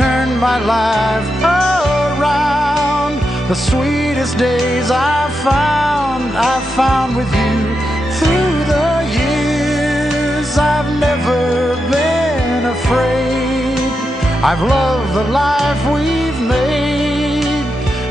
turned my life around. The sweetest days I've found, I've found with you through the years. I've never been afraid. I've loved the life we've made,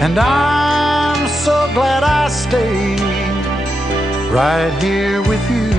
and I'm so glad I stayed right here with you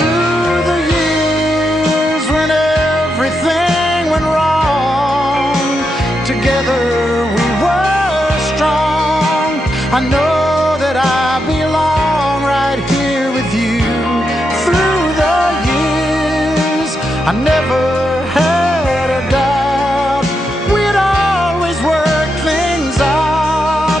I never had a doubt. We'd always work things out.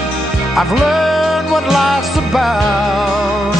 I've learned what life's about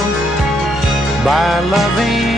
by loving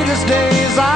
sweetest days I've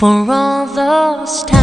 For all those times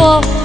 любов.